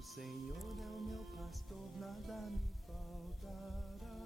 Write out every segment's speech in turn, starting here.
O Senhor é o meu pastor, nada me faltará.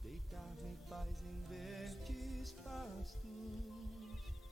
Deitar-me em paz em verdes pastos,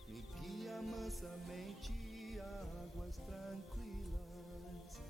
me guia mansamente águas tranquilas,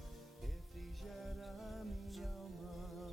refrigera minha alma.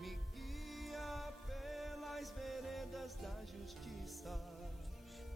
Me guia pelas veredas da justiça,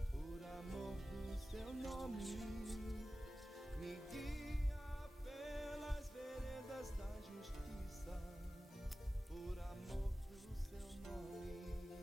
por amor seu nome. Me guia pelas veredas da justiça, por amor do seu nome.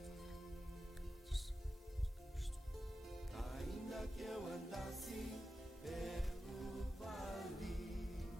Ainda que eu andasse pelo vale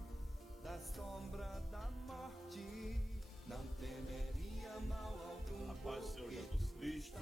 da sombra da morte, não temeria mal algum. A paz do Senhor Jesus Cristo.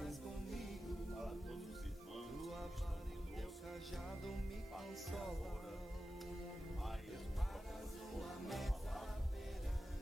Cajado me consolam. Mais uma. Nós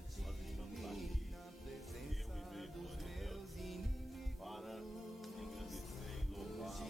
estamos aqui, Na presença e dos meus inimigos, para engrandecer e louvar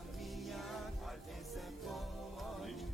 a minha cabeça com óleo,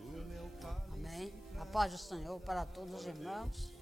o meu cálice Amém. A paz do Senhor para todos os irmãos,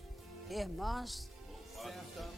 irmãs,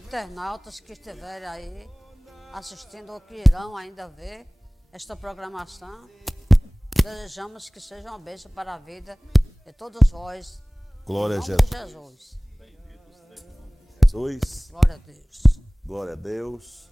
internautas que estiverem aí assistindo ou que irão ainda ver esta programação. Desejamos que seja uma bênção para a vida de todos vós. Glória a em nome de Jesus. Jesus. Jesus. Glória a Deus. Glória a Deus.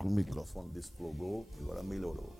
O microfone desplugou, agora melhorou.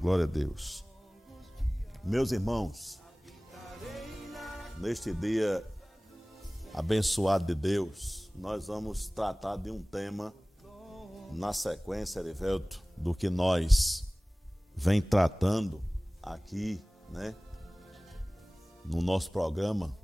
Glória a Deus. Meus irmãos, neste dia abençoado de Deus, nós vamos tratar de um tema na sequência, Erivelto, do que nós vem tratando aqui, né, no nosso programa,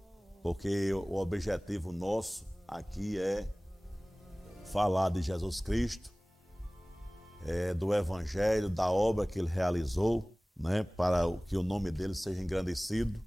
porque o objetivo nosso aqui é falar de Jesus Cristo, é, do Evangelho, da obra que ele realizou, né, para que o nome dele seja engrandecido.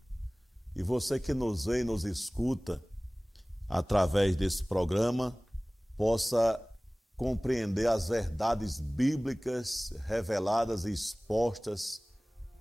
E você que nos vê e nos escuta através desse programa, possa compreender as verdades bíblicas reveladas e expostas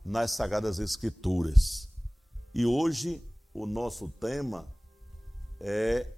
nas Sagradas Escrituras. E hoje o nosso tema é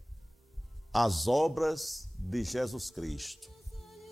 as obras de Jesus Cristo.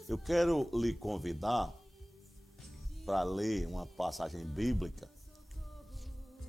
Eu quero lhe convidar para ler uma passagem bíblica,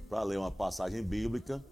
para ler uma passagem bíblica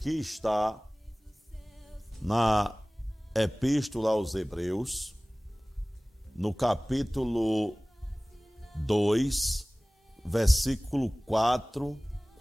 que está na Epístola aos Hebreus, no capítulo 2, versículo 4,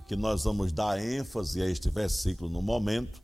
que nós vamos dar ênfase a este versículo no momento,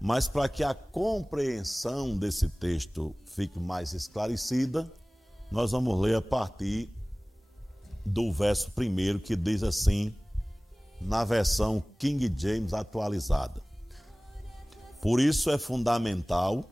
mas para que a compreensão desse texto fique mais esclarecida, nós vamos ler a partir do verso primeiro que diz assim, na versão King James atualizada. Por isso é fundamental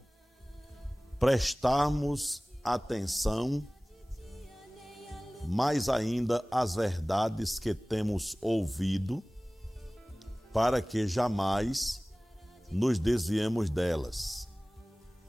prestarmos atenção mais ainda às verdades que temos ouvido, para que jamais nos desviemos delas.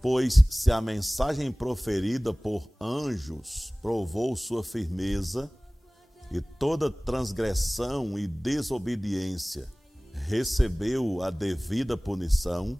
Pois se a mensagem proferida por anjos provou sua firmeza, e toda transgressão e desobediência recebeu a devida punição,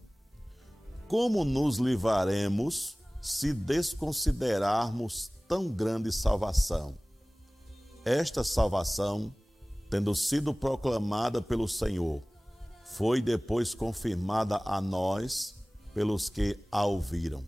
como nos livraremos se desconsiderarmos tão grande salvação? Esta salvação, tendo sido proclamada pelo Senhor, foi depois confirmada a nós pelos que a ouviram.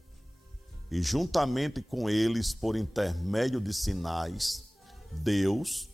E juntamente com eles, por intermédio de sinais, Deus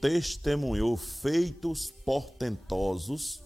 testemunhou feitos portentosos,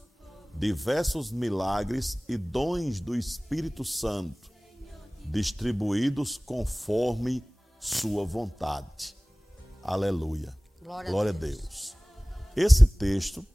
diversos milagres e dons do Espírito Santo, distribuídos conforme sua vontade. Aleluia. Glória, Glória a Deus. Deus. Esse texto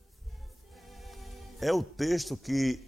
é o texto que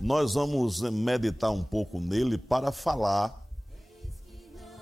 nós vamos meditar um pouco nele para falar,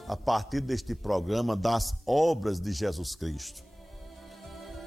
a partir deste programa, das obras de Jesus Cristo.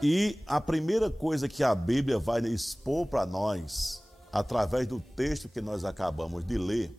E a primeira coisa que a Bíblia vai expor para nós, através do texto que nós acabamos de ler,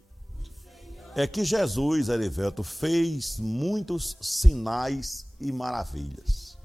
é que Jesus, Erivelto, fez muitos sinais e maravilhas.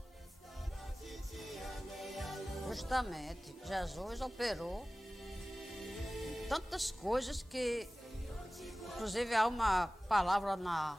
Justamente, Jesus operou tantas coisas que, inclusive, há uma palavra na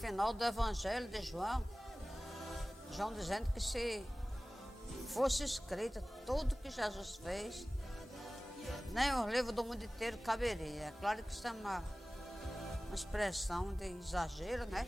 final do Evangelho de João, João dizendo que se fosse escrito tudo que Jesus fez, nem o livro do mundo inteiro caberia. É claro que isso é uma, uma expressão de exagero, né?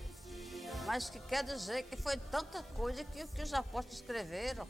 Mas que quer dizer que foi tanta coisa que o que os apóstolos escreveram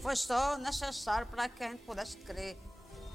foi só necessário para que a gente pudesse crer.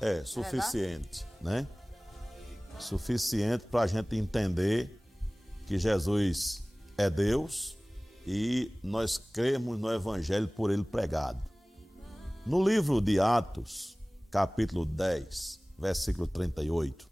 É, suficiente, né? Suficiente para a gente entender que Jesus é Deus e nós cremos no Evangelho por ele pregado. No livro de Atos, capítulo 10, versículo 38,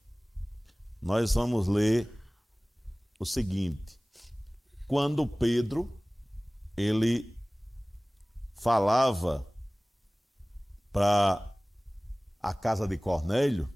nós vamos ler o seguinte: quando Pedro ele falava para a casa de Cornélio,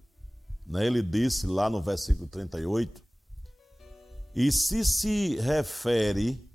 né, ele disse lá no versículo 38, e se se refere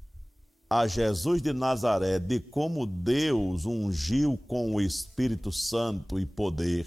a Jesus de Nazaré de como Deus ungiu com o Espírito Santo e poder,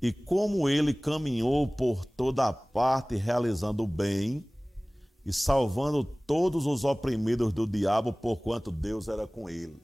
e como ele caminhou por toda parte realizando o bem e salvando todos os oprimidos do diabo, porquanto Deus era com ele.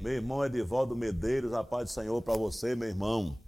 Meu irmão Edivaldo Medeiros, a paz do Senhor para você, meu irmão.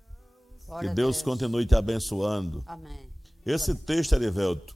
Glória que a Deus, continue te abençoando. Amém. Esse texto, Erivelto,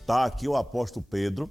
está aqui o apóstolo Pedro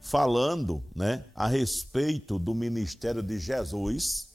falando né, a respeito do ministério de Jesus,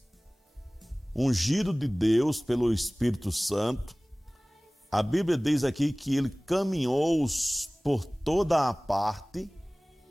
ungido de Deus pelo Espírito Santo. A Bíblia diz aqui que ele caminhou por toda a parte,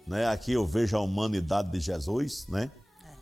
né? Aqui eu vejo a humanidade de Jesus, né?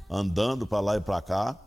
Andando para lá e para cá,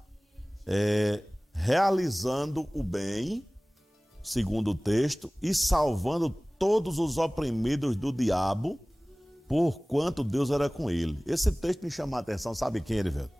é, realizando o bem, segundo o texto, e salvando todos os oprimidos do diabo, por quanto Deus era com ele. Esse texto me chama a atenção, sabe quem ele, velho?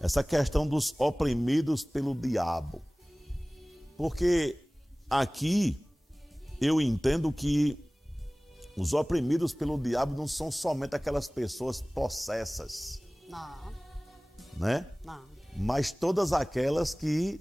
Essa questão dos oprimidos pelo diabo. Porque aqui eu entendo que os oprimidos pelo diabo não são somente aquelas pessoas possessas, Não, né? não. Mas todas aquelas que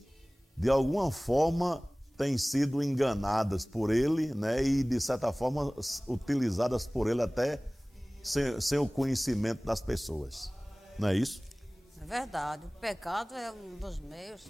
de alguma forma têm sido enganadas por ele, né? E de certa forma utilizadas por ele até sem, sem o conhecimento das pessoas. Não é isso? É verdade. O pecado é um dos meios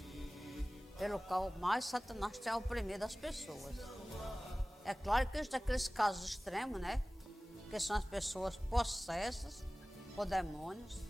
pelo qual mais Satanás tem oprimido as pessoas. É claro que existem aqueles casos extremos, né? Que são as pessoas possessas por demônios.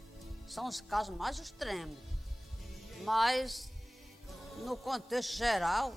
São os casos mais extremos. Mas, no contexto geral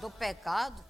do pecado,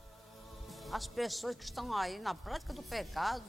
as pessoas que estão aí na prática do pecado,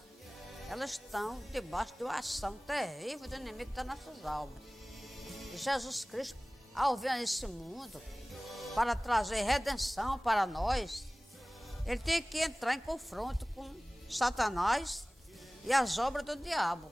elas estão debaixo de uma ação terrível do inimigo nas suas almas. E Jesus Cristo, ao vir nesse mundo, para trazer redenção para nós, ele tem que entrar em confronto com Satanás e as obras do diabo.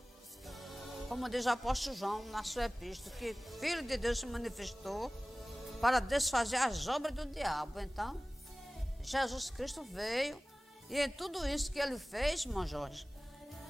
Como diz o apóstolo João na sua epístola, que Filho de Deus se manifestou para desfazer as obras do diabo. Então, Jesus Cristo veio e em tudo isso que ele fez, irmão Jorge,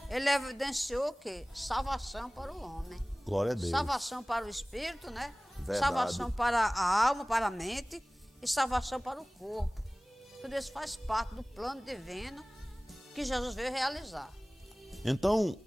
ele evidenciou que salvação para o homem. Glória a Deus. Salvação para o espírito, né? Verdade. Salvação para a alma, para a mente e salvação para o corpo. Tudo isso faz parte do plano divino que Jesus veio realizar. Então,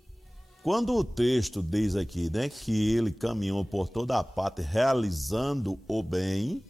quando o texto diz aqui, né, que ele caminhou por toda a parte realizando o bem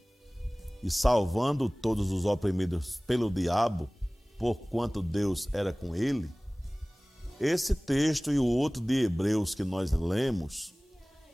e salvando todos os oprimidos pelo diabo, porquanto Deus era com ele, esse texto e o outro de Hebreus que nós lemos,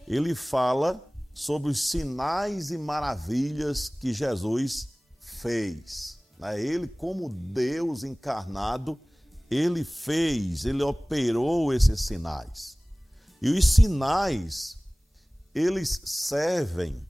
ele fala sobre os sinais e maravilhas que Jesus fez. Né? Ele, como Deus encarnado, ele fez, ele operou esses sinais. E os sinais, eles servem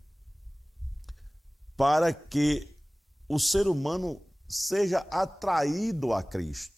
para que o ser humano seja atraído a Cristo.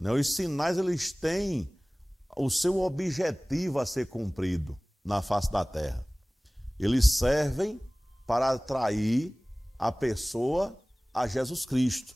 Né? Os sinais, eles têm o seu objetivo a ser cumprido na face da terra. Eles servem para atrair a pessoa a Jesus Cristo.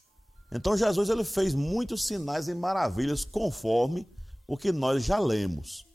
Então Jesus ele fez muitos sinais e maravilhas conforme o que nós já lemos.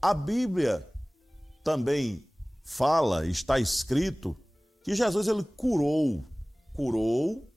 A Bíblia também fala, está escrito que Jesus ele curou, curou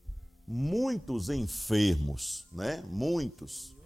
muitos enfermos, né? Muitos.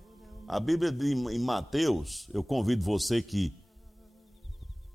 A Bíblia de, em Mateus, eu convido você que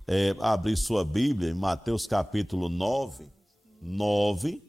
é, abrir sua Bíblia em Mateus capítulo 9, 9,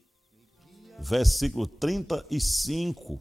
versículo 35.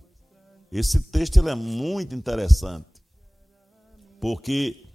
Esse texto ele é muito interessante, porque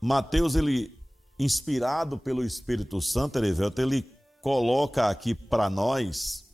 Mateus, ele, inspirado pelo Espírito Santo, Erivelto, ele coloca aqui para nós,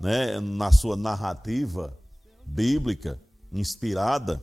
né, na sua narrativa bíblica, inspirada,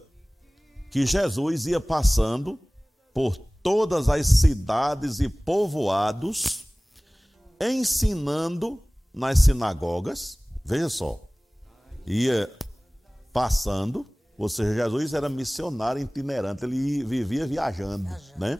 que Jesus ia passando por todas as cidades e povoados, ensinando nas sinagogas, veja só, ia passando, ou seja, Jesus era missionário itinerante, ele vivia viajando, né?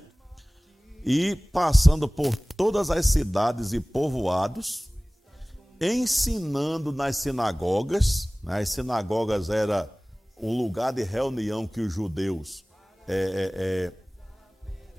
E passando por todas as cidades e povoados, ensinando nas sinagogas, né? as sinagogas era o lugar de reunião que os judeus é, é, é,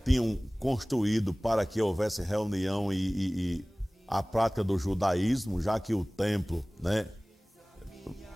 tinham construído para que houvesse reunião e, e, e a prática do judaísmo, já que o templo né,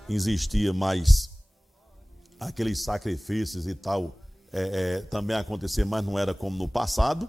existia mais aqueles sacrifícios e tal, é, é, também acontecia, mas não era como no passado.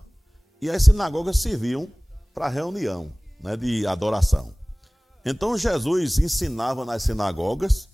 E as sinagogas serviam para reunião né, de adoração. Então Jesus ensinava nas sinagogas,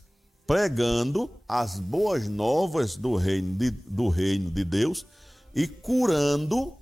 pregando as boas novas do reino de, do reino de Deus e curando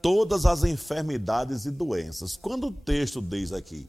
todas as enfermidades e doenças. Quando o texto diz aqui,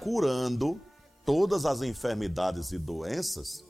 curando todas as enfermidades e doenças,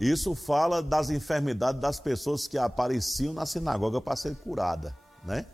isso fala das enfermidades das pessoas que apareciam na sinagoga para ser curada, né?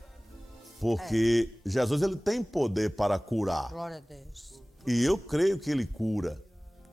Porque é. Jesus ele tem poder para curar. Glória a Deus. E eu creio que ele cura.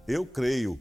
Eu creio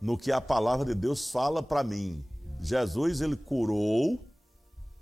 no que a palavra de Deus fala para mim. Jesus ele curou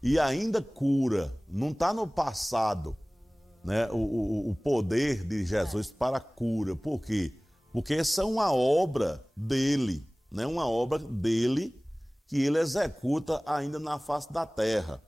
e ainda cura. Não está no passado né, o, o, o poder de Jesus é. para a cura. Por quê? Porque essa é uma obra dele, né, uma obra dele que ele executa ainda na face da terra.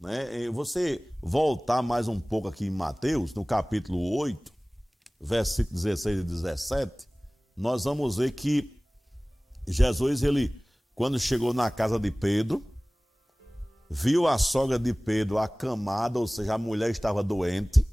Né? Você voltar mais um pouco aqui em Mateus, no capítulo 8, versículo 16 e 17, nós vamos ver que Jesus, ele, quando chegou na casa de Pedro, viu a sogra de Pedro acamada, ou seja, a mulher estava doente,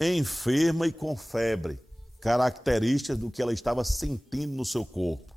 enferma e com febre, características do que ela estava sentindo no seu corpo.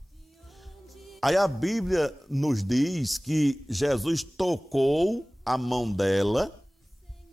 Aí a Bíblia nos diz que Jesus tocou a mão dela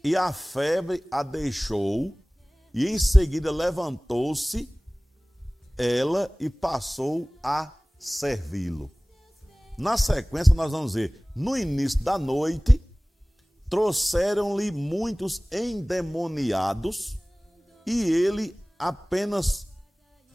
e a febre a deixou, e em seguida levantou-se ela e passou a servi-lo. Na sequência, nós vamos ver, no início da noite, trouxeram-lhe muitos endemoniados, e ele apenas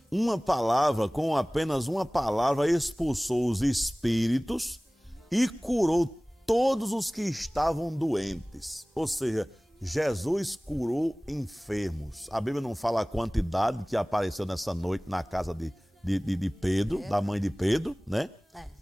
uma palavra, com apenas uma palavra, expulsou os espíritos e curou todos os que estavam doentes. Ou seja, Jesus curou enfermos. A Bíblia não fala a quantidade que apareceu nessa noite na casa de, de, de Pedro, é. da mãe de Pedro, né?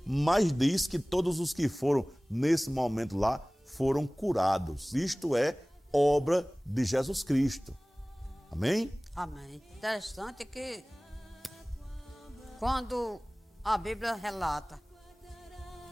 mas diz que todos os que foram nesse momento lá foram curados. Isto é obra de Jesus Cristo. Amém? Amém. Interessante que quando a Bíblia relata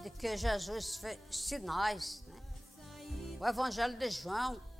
de que Jesus fez sinais, né? o Evangelho de João,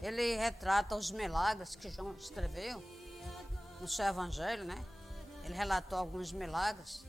ele retrata os milagres que João escreveu no seu Evangelho, né? Ele relatou alguns milagres.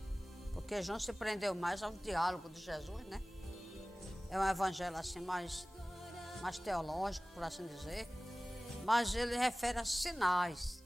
Porque João se prendeu mais ao diálogo de Jesus, né? É um evangelho assim mais, mais teológico, por assim dizer. Mas ele refere a sinais.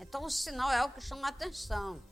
Então o sinal é o que chama a atenção.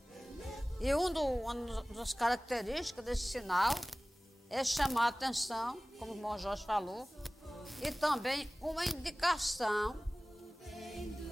E um, do, uma das características desse sinal é chamar a atenção, como o irmão Jorge falou, e também uma indicação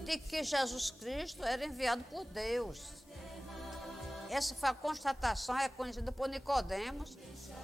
de que Jesus Cristo era enviado por Deus. Essa foi a constatação reconhecida por Nicodemos,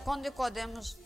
quando Nicodemos,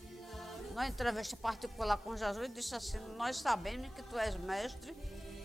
numa entrevista particular com Jesus, disse assim, nós sabemos que tu és mestre,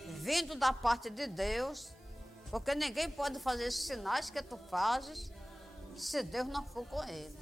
vindo da parte de Deus, Porque ninguém pode fazer esses sinais que tu fazes se Deus não for com ele.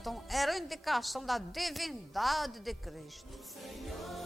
Então, era indicação da divindade de Cristo.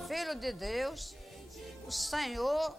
Filho de Deus, o Senhor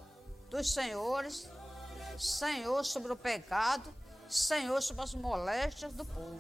dos senhores, Senhor sobre o pecado, Senhor sobre as moléstias do povo.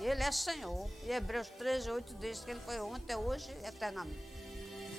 E ele é Senhor. E Hebreus 13, 8 diz que ele foi ontem, hoje e eternamente.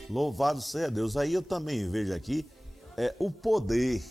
Louvado seja Deus. Aí eu também vejo aqui é, o poder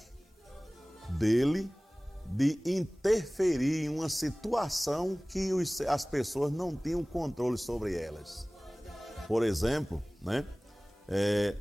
dele de interferir em uma situação que os, as pessoas não tinham controle sobre elas. Por exemplo, né, é,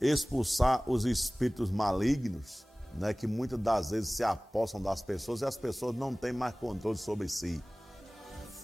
expulsar os espíritos malignos, né, que muitas das vezes se apossam das pessoas e as pessoas não têm mais controle sobre si.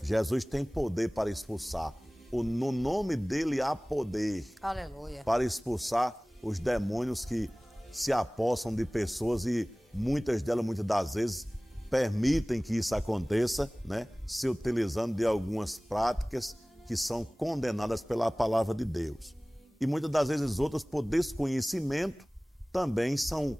Jesus tem poder para expulsar. O, no nome dele há poder Aleluia. para expulsar os demônios que se apossam de pessoas e muitas delas, muitas das vezes, permitem que isso aconteça, né? se utilizando de algumas práticas que são condenadas pela palavra de Deus. E muitas das vezes outras, por desconhecimento, também são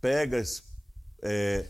pegas é,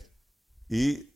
e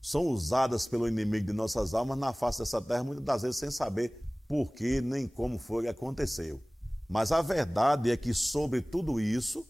são usadas pelo inimigo de nossas almas na face dessa terra, muitas das vezes sem saber por que nem como foi que aconteceu. Mas a verdade é que sobre tudo isso,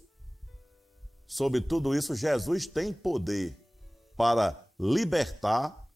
sobre tudo isso, Jesus tem poder para libertar,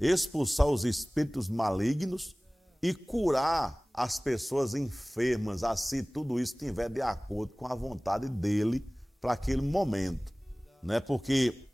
expulsar os espíritos malignos e curar as pessoas enfermas, assim tudo isso estiver de acordo com a vontade dele para aquele momento. Né? Porque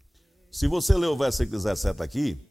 se você ler o versículo 17 aqui,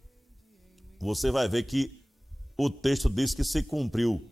você vai ver que o texto diz que se cumpriu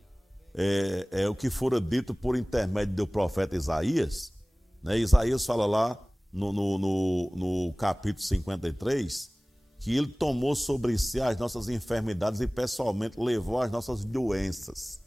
é, é o que fora dito por intermédio do profeta Isaías. Né? Isaías fala lá no, no, no, no capítulo 53, que ele tomou sobre si as nossas enfermidades e pessoalmente levou as nossas doenças.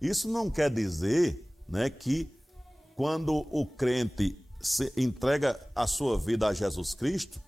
Isso não quer dizer né, que quando o crente entrega a sua vida a Jesus Cristo,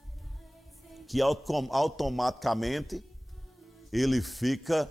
que automaticamente ele fica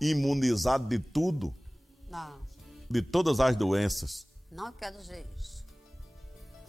imunizado de tudo, Não, de todas as doenças. não quer dizer isso.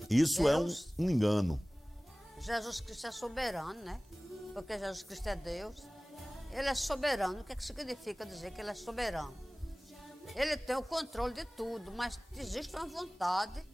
Isso é um, Deus- um engano. Jesus Cristo é soberano, né? Porque Jesus Cristo é Deus. Ele é soberano. O que, é que significa dizer que ele é soberano? Ele tem o controle de tudo, mas existe uma vontade,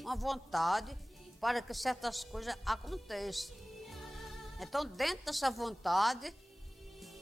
uma vontade para que certas coisas aconteçam. Então, dentro dessa vontade,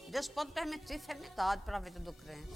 Deus pode permitir enfermidade para a vida do crente.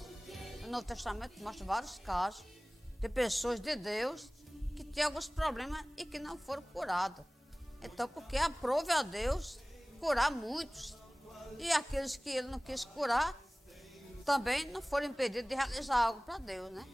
O Novo Testamento mostra vários casos de pessoas de Deus que tinham alguns problemas e que não foram curados. Então, porque aprove a Deus curar muitos. E aqueles que ele não quis curar também não foram impedidos de realizar algo para Deus, né?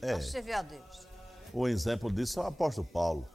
É. Para servir a Deus. O exemplo disso é o apóstolo Paulo.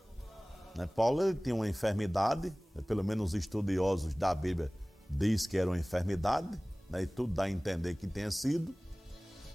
Né? Paulo ele tinha uma enfermidade, né? pelo menos os estudiosos da Bíblia diz que era uma enfermidade, né? e tudo dá a entender que tenha sido.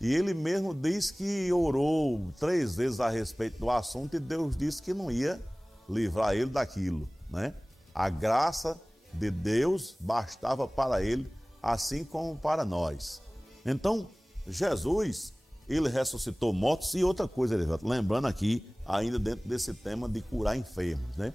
E ele mesmo diz que orou três vezes a respeito do assunto e Deus disse que não ia livrar ele daquilo. Né? A graça de Deus bastava para ele, assim como para nós. Então, Jesus, ele ressuscitou mortos e outra coisa, lembrando aqui, ainda dentro desse tema de curar enfermos, né?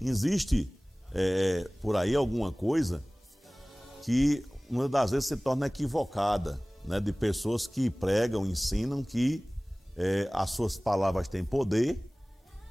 Existe é, por aí alguma coisa que uma das vezes se torna equivocada, né? De pessoas que pregam, ensinam que é, as suas palavras têm poder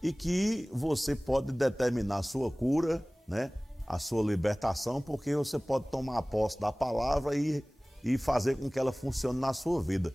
e que você pode determinar a sua cura, né? A sua libertação, porque você pode tomar posse da palavra e, e fazer com que ela funcione na sua vida.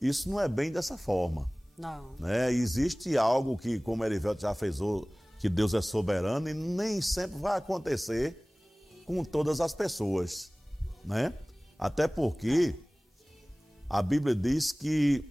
Isso não é bem dessa forma. Não. Né? Existe algo que, como Erivelto já fez, que Deus é soberano e nem sempre vai acontecer com todas as pessoas. Né? Até porque a Bíblia diz que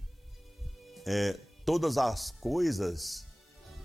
é, todas as coisas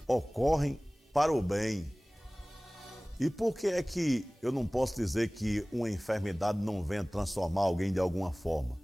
ocorrem para o bem. E por que é que eu não posso dizer que uma enfermidade não venha transformar alguém de alguma forma?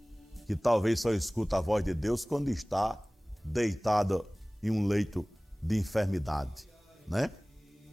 Que talvez só escuta a voz de Deus quando está deitado em um leito de enfermidade, né?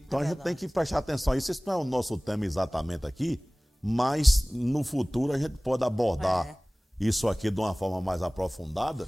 Então a gente tem que prestar atenção a isso. Isso não é o nosso tema exatamente aqui, mas no futuro a gente pode abordar É. isso aqui de uma forma mais aprofundada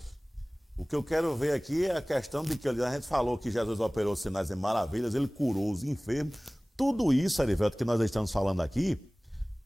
O que eu quero ver aqui é a questão de que a gente falou que Jesus operou sinais e maravilhas, ele curou os enfermos. Tudo isso, Arivelto, que nós estamos falando aqui,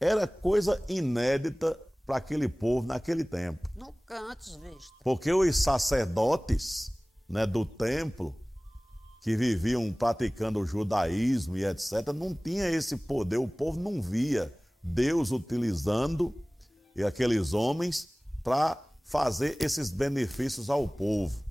era coisa inédita para aquele povo naquele tempo. Nunca antes visto. Porque os sacerdotes né, do templo, que viviam praticando o judaísmo e etc., não tinha esse poder, o povo não via Deus utilizando aqueles homens para fazer esses benefícios ao povo.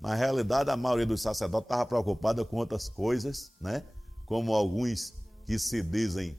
Na realidade, a maioria dos sacerdotes estava preocupada com outras coisas, né? Como alguns que se dizem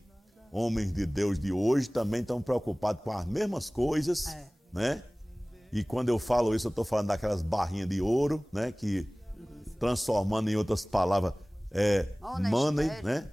homens de Deus de hoje também estão preocupados com as mesmas coisas, É. né? E quando eu falo isso, eu estou falando daquelas barrinhas de ouro, né? Que transformando em outras palavras é money, né?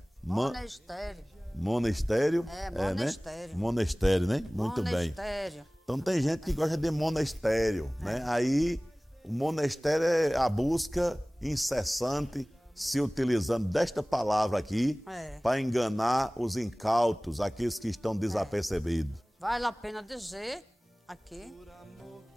Monastério. É, né? monastério. Monastério, né? Muito bem. Monestério. Então tem gente que gosta de monastério, né? Aí o monastério é a busca incessante, se utilizando desta palavra aqui, É. para enganar os incautos, aqueles que estão desapercebidos. Vale a pena dizer aqui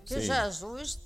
que Sim. Jesus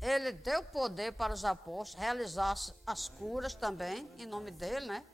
ele deu poder para os apóstolos realizar as curas também, em nome dele, né?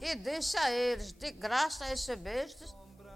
E disse a eles: de graça recebestes,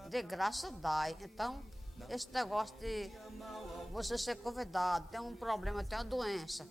de graça dai. Então, esse negócio de você ser convidado, tem um problema, tem uma doença.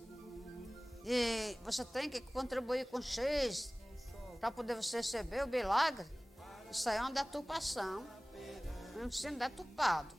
E você tem que contribuir com X para poder você receber o milagre. Isso aí é uma deturpação. Um ensino deturpado.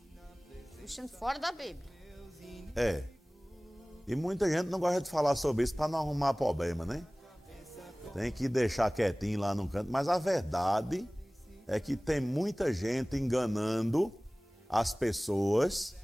Um ensino fora da Bíblia. É. E muita gente não gosta de falar sobre isso para não arrumar problema, né? Tem que deixar quietinho lá no canto. Mas a verdade é que tem muita gente enganando as pessoas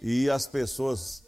e as pessoas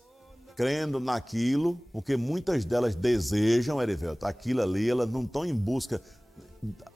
crendo naquilo, porque muitas delas desejam, Erivelto, aquilo ali, elas não estão em busca,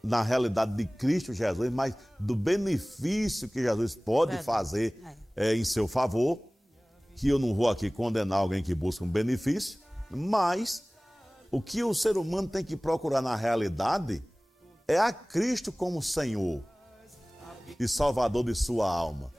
na realidade, de Cristo Jesus, mas do benefício que Jesus pode fazer é, em seu favor que eu não vou aqui condenar alguém que busca um benefício, mas o que o ser humano tem que procurar na realidade é a Cristo como Senhor e Salvador de sua alma.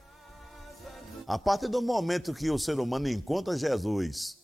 A partir do momento que o ser humano encontra Jesus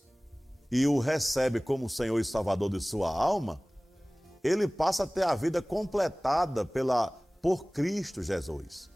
e o recebe como Senhor e Salvador de sua alma, ele passa a ter a vida completada pela, por Cristo Jesus.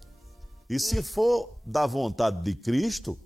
E se for da vontade de Cristo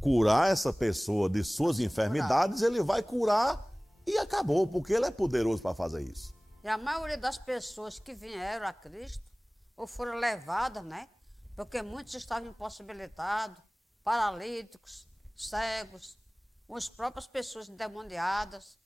curar essa pessoa de suas enfermidades, ele vai curar e acabou, porque ele é poderoso para fazer isso. E a maioria das pessoas que vieram a Cristo, ou foram levadas, né? Porque muitos estavam impossibilitados, paralíticos, cegos, com as próprias pessoas endemoniadas.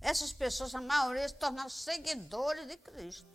Essas pessoas, a maioria, se tornaram seguidores de Cristo.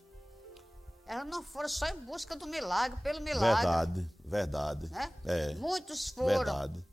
Elas não foram só em busca do milagre, pelo milagre. Verdade, verdade. Né? É, Muitos foram. verdade.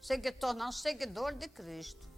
se tornar seguidor de Cristo.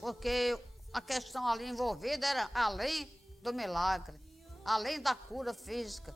Porque a questão ali envolvida era além do milagre, além da cura física.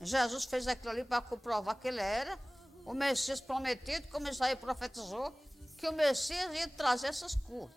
Jesus fez aquilo ali para comprovar que ele era o Messias prometido, como Isaías profetizou, que o Messias ia trazer essas curas.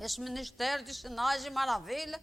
Esse ministério de sinais e maravilha,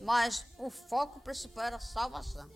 mas o foco principal era a salvação.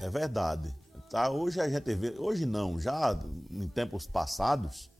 É verdade. Tá, hoje a gente vê, hoje não, já em tempos passados,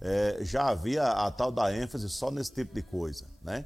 é, já havia a tal da ênfase só nesse tipo de coisa, né?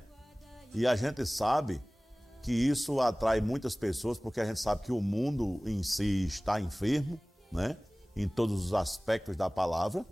E a gente sabe que isso atrai muitas pessoas, porque a gente sabe que o mundo em si está enfermo, né? Em todos os aspectos da palavra,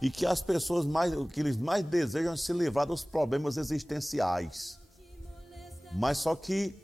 e que as pessoas mais, que eles mais desejam é se livrar dos problemas existenciais. Mas só que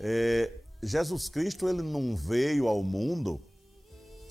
é, Jesus Cristo ele não veio ao mundo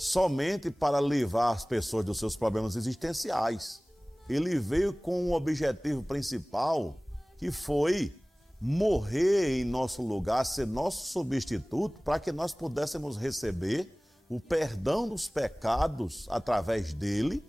somente para livrar as pessoas dos seus problemas existenciais. Ele veio com um objetivo principal que foi morrer em nosso lugar, ser nosso substituto, para que nós pudéssemos receber o perdão dos pecados através dele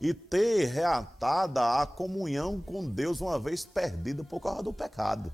e ter reatada a comunhão com Deus uma vez perdida por causa do pecado,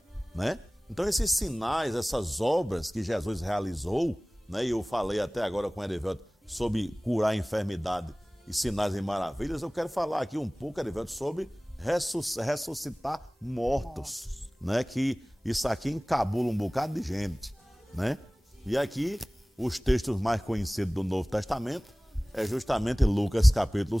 né? Então esses sinais, essas obras que Jesus realizou, né? E eu falei até agora com o Erivelto sobre curar a enfermidade e sinais e maravilhas, eu quero falar aqui um pouco, Erivelto, sobre ressus- ressuscitar mortos, né? Que isso aqui encabula um bocado de gente, né? E aqui os textos mais conhecidos do Novo Testamento é justamente Lucas capítulo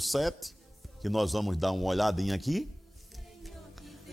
7, que nós vamos dar uma olhadinha aqui,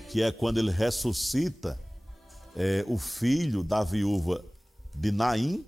que é quando ele ressuscita é, o filho da viúva de Naim,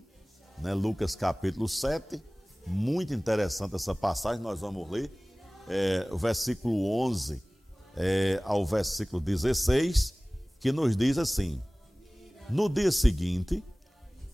né, Lucas capítulo 7. Muito interessante essa passagem, nós vamos ler é, o versículo 11 é, ao versículo 16, que nos diz assim: No dia seguinte,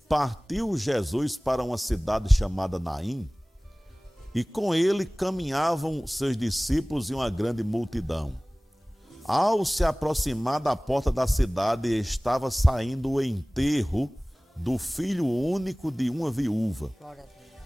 partiu Jesus para uma cidade chamada Naim, e com ele caminhavam seus discípulos e uma grande multidão. Ao se aproximar da porta da cidade, estava saindo o enterro do filho único de uma viúva.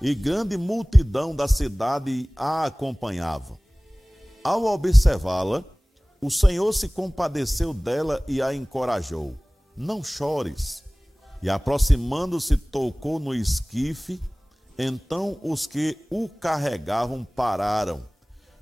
E grande multidão da cidade a acompanhava. Ao observá-la, o Senhor se compadeceu dela e a encorajou. Não chores. E aproximando-se, tocou no esquife. Então os que o carregavam pararam.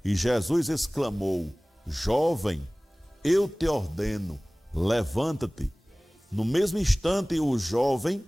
E Jesus exclamou: Jovem, eu te ordeno, levanta-te. No mesmo instante, o jovem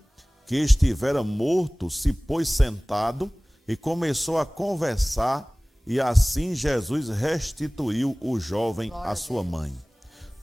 que estivera morto se pôs sentado e começou a conversar, e assim Jesus restituiu o jovem à sua mãe.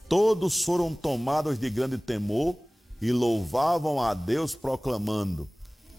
Todos foram tomados de grande temor e louvavam a Deus, proclamando: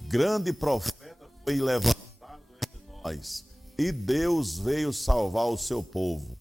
Grande profeta foi levantado entre nós, e Deus veio salvar o seu povo.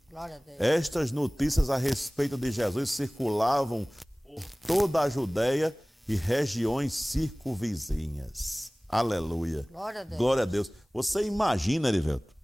Estas notícias a respeito de Jesus circulavam por toda a Judéia e regiões circunvizinhas. Aleluia. Glória a Deus. Glória a Deus. Você imagina, Erivelto?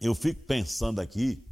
Eu fico pensando aqui,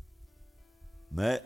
né?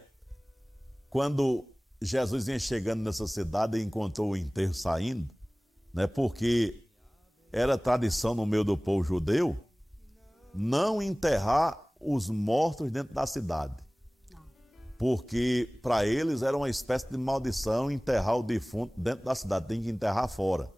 Quando Jesus vinha chegando nessa cidade e encontrou o enterro saindo, né? Porque era tradição no meio do povo judeu não enterrar os mortos dentro da cidade. Porque para eles era uma espécie de maldição enterrar o defunto dentro da cidade, tem que enterrar fora.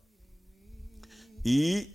E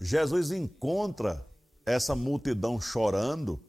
Jesus encontra essa multidão chorando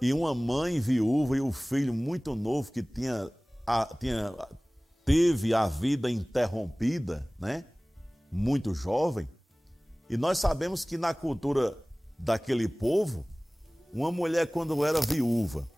e uma mãe viúva e o filho muito novo que tinha, a, tinha teve a vida interrompida, né? Muito jovem. E nós sabemos que na cultura daquele povo, uma mulher, quando era viúva,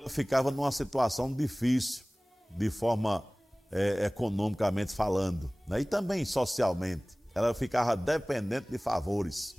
ela ficava numa situação difícil, de forma é, economicamente falando, né? e também socialmente. Ela ficava dependente de favores.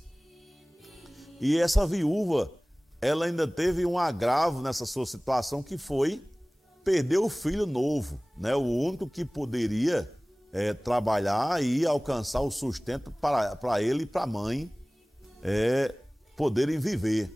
E essa viúva, ela ainda teve um agravo nessa sua situação, que foi perder o filho novo, né? o único que poderia é, trabalhar e alcançar o sustento para, para ele e para a mãe é, poderem viver.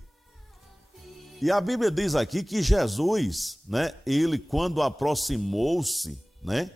E a Bíblia diz aqui que Jesus, né, ele quando aproximou-se, né,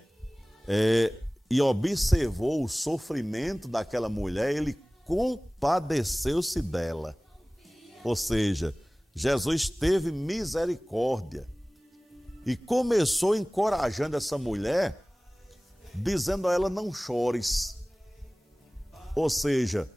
é, e observou o sofrimento daquela mulher, ele compadeceu-se dela. Ou seja, Jesus teve misericórdia e começou encorajando essa mulher, dizendo a ela: não chores. Ou seja,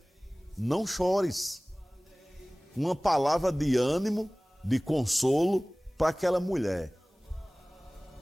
não chores. Uma palavra de ânimo de consolo para aquela mulher.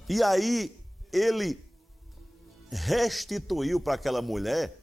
E aí ele restituiu para aquela mulher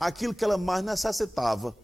aquilo que ela mais necessitava,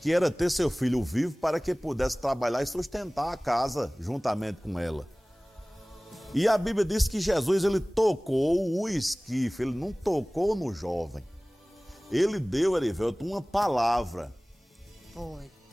que era ter seu filho vivo para que pudesse trabalhar e sustentar a casa juntamente com ela. E a Bíblia diz que Jesus ele tocou o esquife, ele não tocou no jovem. Ele deu, Erivelto, uma palavra.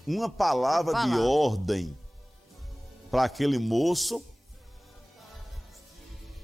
Uma palavra, Uma palavra. de ordem para aquele moço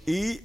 e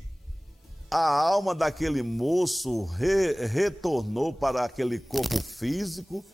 a alma daquele moço re- retornou para aquele corpo físico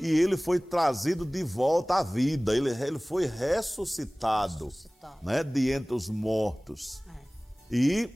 e ele foi trazido de volta à vida. Ele, ele foi ressuscitado, Ressuscitado. né, de entre os mortos. É. E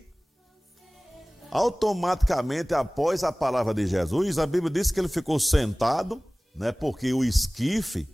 automaticamente após a palavra de Jesus, a Bíblia diz que ele ficou sentado, né, porque o esquife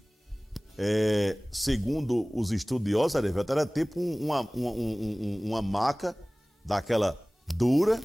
é, segundo os estudiosos, Arivelto, era tipo um- uma, uma, um- um- uma maca daquela dura,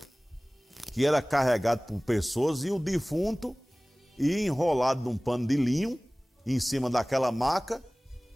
que era carregado por pessoas, e o defunto ia enrolado num pano de linho em cima daquela maca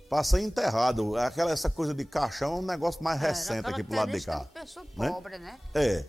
para ser enterrado. Aquela, essa coisa de caixão é um negócio mais Era recente aqui pro lado de cá. característica pessoa né? pobre, né? É.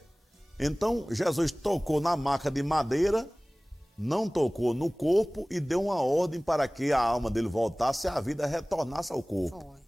Então Jesus tocou na maca de madeira não tocou no corpo e deu uma ordem para que a alma dele voltasse e a vida retornasse ao corpo. Foi.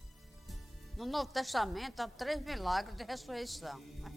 No Novo Testamento há três milagres de ressurreição. né?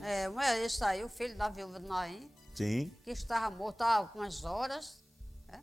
É, um é esse aí, o filho da viúva de Naim, Sim, que estava morto há algumas horas. né?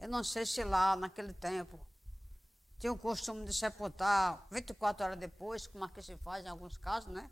Eu não sei se lá naquele tempo tinha o costume de sepultar 24 horas depois, como aqui se faz em alguns casos, né?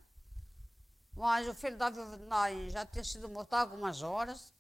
Mas o filho da Naim já tinha sido morto há algumas horas.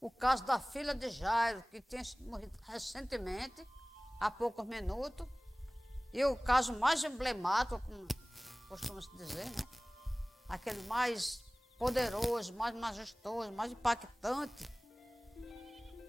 O caso da filha de Jairo, que tinha morrido recentemente, há poucos minutos. E o caso mais emblemático, como costuma-se dizer, né? aquele mais poderoso, mais majestoso, mais impactante,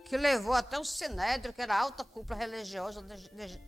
que levou até o Sinédrio, que era a alta cúpula religiosa de, de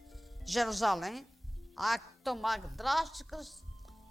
Jerusalém, a tomar drásticas,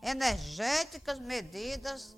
energéticas medidas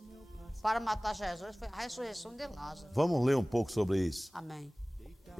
para matar Jesus. Foi a ressurreição de Lázaro. vamos ler um pouco sobre isso. Amém.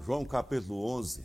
João capítulo 11,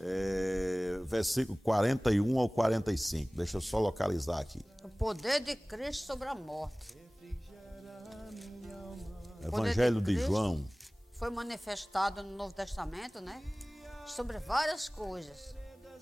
é, versículo 41 ao 45. Deixa eu só localizar aqui. O poder de Cristo sobre a morte. Evangelho de Cristo. João, foi manifestado no Novo Testamento, né? Sobre várias coisas.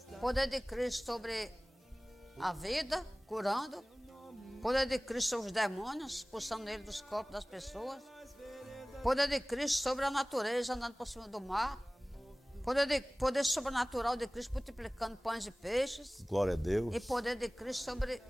O poder de Cristo sobre a vida, curando. Poder de Cristo sobre os demônios, expulsando ele dos corpos das pessoas. Poder de Cristo sobre a natureza, andando por cima do mar. Poder, de, poder sobrenatural de Cristo multiplicando pães e peixes. glória a Deus. E poder de Cristo sobre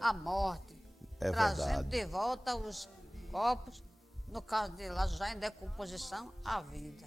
a morte. É trazendo verdade. de volta os corpos, no caso de lá já em decomposição, a vida.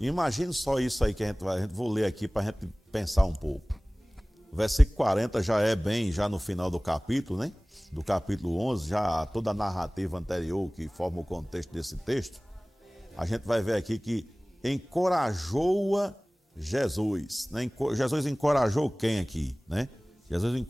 Imagine só isso aí que a gente vai, a gente vou ler aqui para a gente pensar um pouco. Versículo 40 já é bem, já no final do capítulo, né? Do capítulo 11, já toda a narrativa anterior que forma o contexto desse texto. A gente vai ver aqui que encorajou-a Jesus. Né? Jesus encorajou quem aqui, né? Jesus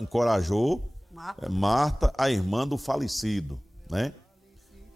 encorajou Marta. é, Marta, a irmã do falecido, né?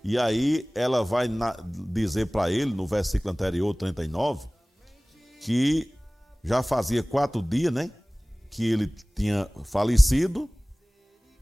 E aí ela vai dizer para ele, no versículo anterior, 39, que já fazia quatro dias, né? Que ele tinha falecido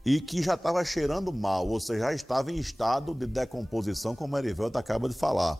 e que já estava cheirando mal, ou seja, já estava em estado de decomposição, como Erivelto acaba de falar.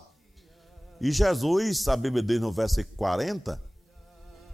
E Jesus, a Bíblia diz no versículo 40,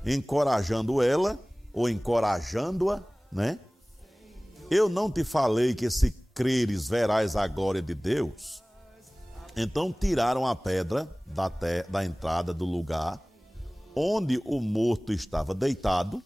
encorajando ela, ou encorajando-a, né? Eu não te falei que se creres verás a glória de Deus? Então tiraram a pedra da, da entrada do lugar onde o morto estava deitado,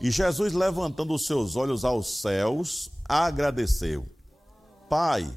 e Jesus, levantando os seus olhos aos céus, agradeceu: Pai,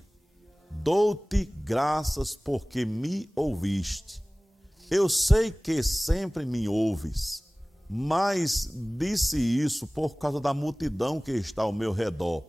dou-te graças porque me ouviste. Eu sei que sempre me ouves, mas disse isso por causa da multidão que está ao meu redor,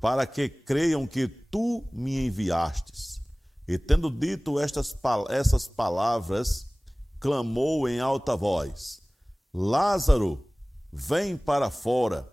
para que creiam que tu me enviastes. E tendo dito estas, essas palavras, clamou em alta voz: Lázaro, vem para fora.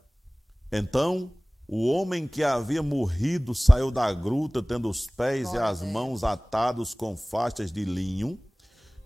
Então o homem que havia morrido saiu da gruta, tendo os pés e as Deus. mãos atados com faixas de linho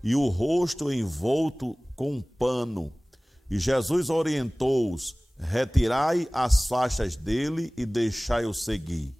e o rosto envolto com um pano. E Jesus orientou-os: retirai as faixas dele e deixai-o seguir.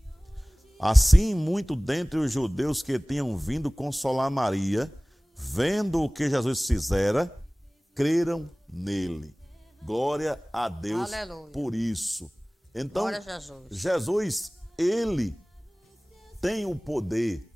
Assim, muito dentre os judeus que tinham vindo consolar Maria, vendo o que Jesus fizera, creram nele. Glória a Deus Aleluia. por isso. Então, Jesus. Jesus, ele tem o poder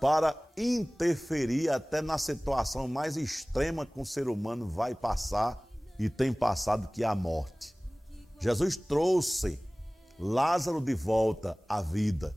para interferir até na situação mais extrema que um ser humano vai passar e tem passado, que é a morte. Jesus trouxe Lázaro de volta à vida.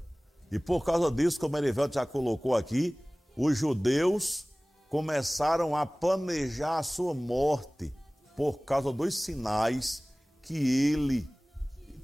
E por causa disso, como Erivelto já colocou aqui, os judeus começaram a planejar a sua morte por causa dos sinais que ele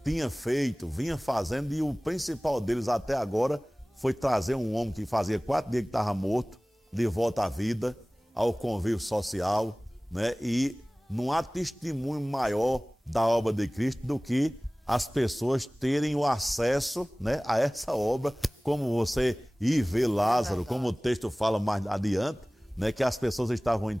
tinha feito, vinha fazendo, e o principal deles até agora foi trazer um homem que fazia quatro dias que estava morto, de volta à vida, ao convívio social, né? E não há testemunho maior da obra de Cristo do que as pessoas terem o acesso né, a essa obra, como você ir ver Lázaro, como o texto fala mais adiante, né, que as pessoas estavam indo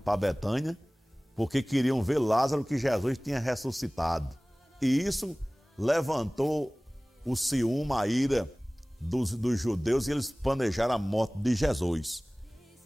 para Betânia, porque queriam ver Lázaro que Jesus tinha ressuscitado. E isso levantou o ciúme, a ira dos, dos judeus e eles planejaram a morte de Jesus.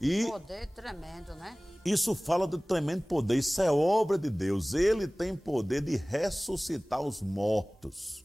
E Poder tremendo, né? isso fala do tremendo poder, isso é obra de Deus. Ele tem poder de ressuscitar os mortos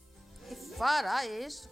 E fará isso.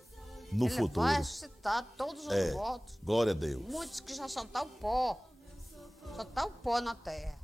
no Ele futuro. vai ressuscitar todos os É, mortos. glória a Deus. Muitos que já só está o pó. Só está o pó na terra.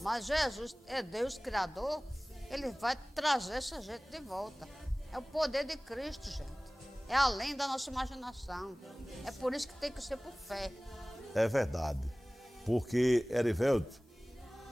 Mas Jesus é Deus Criador. Ele vai trazer essa gente de volta. É o poder de Cristo, gente. É além da nossa imaginação. É por isso que tem que ser por fé. É verdade. Porque, Erivelto,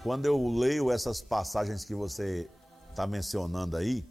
quando eu leio essas passagens que você está mencionando aí,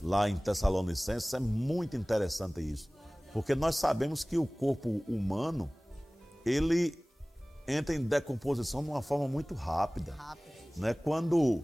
lá em Tessalonicenses, é muito interessante isso. Porque nós sabemos que o corpo humano, ele entra em decomposição de uma forma muito rápida. Rápido. né? Quando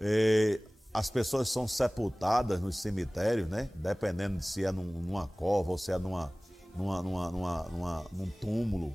eh, as pessoas são sepultadas nos cemitérios, né? Dependendo de se é num- numa cova ou se é numa, numa, numa, numa- numa- num túmulo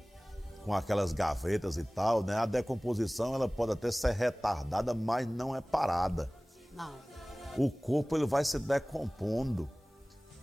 com aquelas gavetas e tal, né? A decomposição ela pode até ser retardada, mas não é parada. Não. O corpo ele vai se decompondo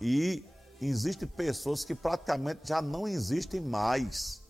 e existem pessoas que praticamente já não existem mais.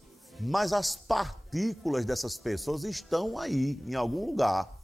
Mas as partículas dessas pessoas estão aí, em algum lugar.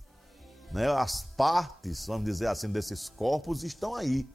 Né? As partes, vamos dizer assim, desses corpos estão aí.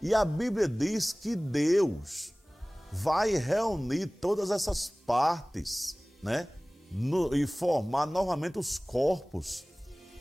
E a Bíblia diz que Deus vai reunir todas essas partes né? No- e formar novamente os corpos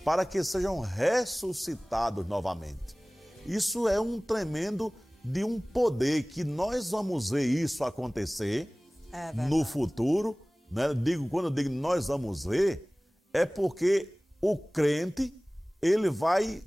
para que sejam ressuscitados novamente. Isso é um tremendo de um poder que nós vamos ver isso acontecer É no futuro, né? Digo quando eu digo nós vamos ver, é porque o crente ele vai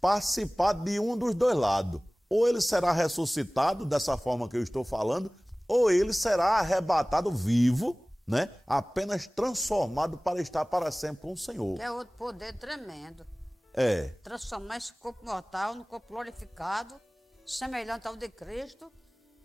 participar de um dos dois lados. Ou ele será ressuscitado dessa forma que eu estou falando, ou ele será arrebatado vivo, né? Apenas transformado para estar para sempre com o Senhor. É outro poder tremendo. É, Transformar esse corpo mortal no corpo glorificado, semelhante ao de Cristo,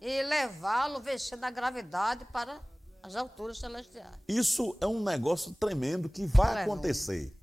e levá-lo vencendo a gravidade para as alturas celestiais. Isso é um negócio tremendo que vai Aleluia. acontecer.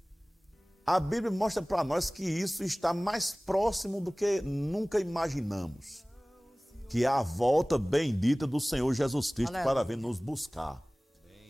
A Bíblia mostra para nós que isso está mais próximo do que nunca imaginamos. Que é a volta bendita do Senhor Jesus Cristo Aleluia. para vir nos buscar.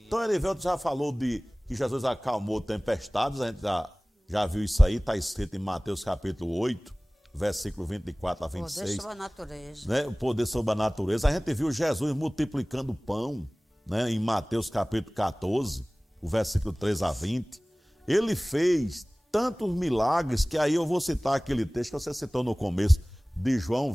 Então, Erivelto já falou de que Jesus acalmou tempestades, a gente já, já viu isso aí, está escrito em Mateus capítulo 8, versículo 24 a Poder 26 sobre a natureza. né, o poder sobre a natureza. A gente viu Jesus multiplicando o pão, né, em Mateus capítulo 14, o versículo 3 a 20. Ele fez tantos milagres que aí eu vou citar aquele texto que você citou no começo, de João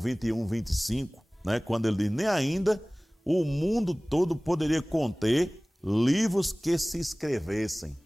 21, 25, né, quando ele diz: Nem ainda o mundo todo poderia conter livros que se escrevessem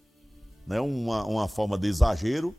né, uma, uma forma de exagero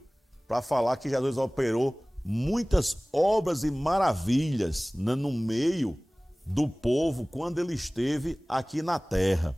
para falar que Jesus operou muitas obras e maravilhas né, no meio do povo quando ele esteve aqui na terra.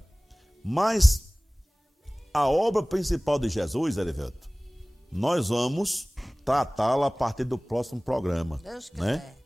Mas a obra principal de Jesus, Erivelto, nós vamos tratá-la a partir do próximo programa. Deus né? quiser.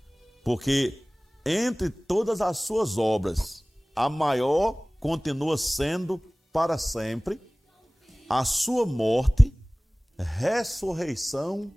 Porque entre todas as suas obras, a maior continua sendo para sempre a sua morte, ressurreição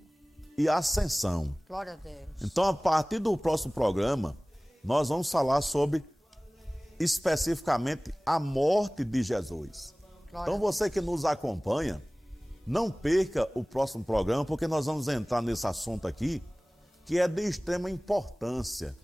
e ascensão. Glória a Deus. Então, a partir do próximo programa, nós vamos falar sobre especificamente a morte de Jesus. Glória Então, você que nos acompanha, não perca o próximo programa, porque nós vamos entrar nesse assunto aqui, que é de extrema importância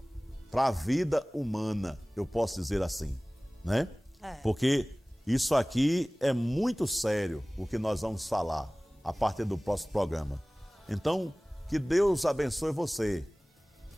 para a vida humana, eu posso dizer assim, né? É. Porque isso aqui é muito sério o que nós vamos falar a partir do próximo programa. Então, que Deus abençoe você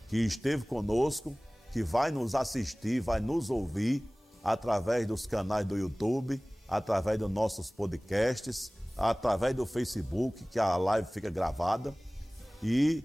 que esteve conosco, que vai nos assistir, vai nos ouvir através dos canais do YouTube, através dos nossos podcasts, através do Facebook, que a live fica gravada, e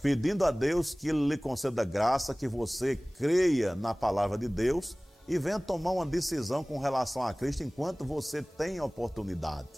pedindo a Deus que Ele lhe conceda graça, que você creia na palavra de Deus e venha tomar uma decisão com relação a Cristo enquanto você tem oportunidade.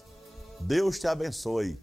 Deus te abençoe.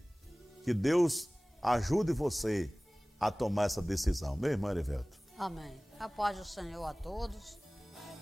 Que Deus ajude você a tomar essa decisão. Meu irmão Erivelto. Amém. A paz do Senhor a todos.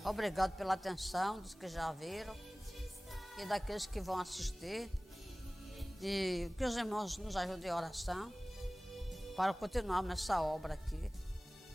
Obrigado pela atenção dos que já viram e daqueles que vão assistir. E que os irmãos nos ajudem em oração para continuarmos nessa obra aqui.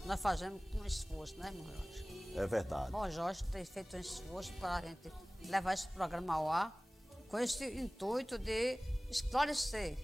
Nós fazemos com esforço, né, irmão Jorge? É verdade. Bom, Jorge tem feito um esforço para a gente levar esse programa ao ar com esse intuito de esclarecer.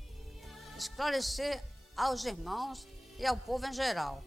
Esclarecer aos irmãos e ao povo em geral.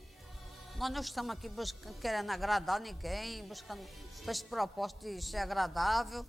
Nós não estamos aqui buscando, querendo agradar ninguém, buscando com esse propósito de ser agradável.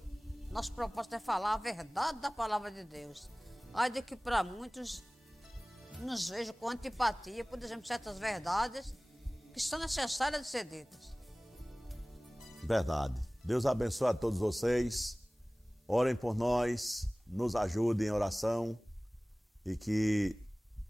Nosso propósito é falar a verdade da palavra de Deus. Ai de que para muitos nos vejam com antipatia, por exemplo, certas verdades que são necessárias de ser ditas. Verdade. Deus abençoe a todos vocês. Orem por nós, nos ajudem em oração e que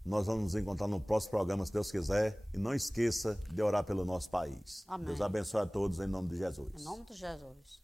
nós vamos nos encontrar no próximo programa, se Deus quiser. E não esqueça de orar pelo nosso país. Amém. Deus abençoe a todos em nome de Jesus. Em nome de Jesus.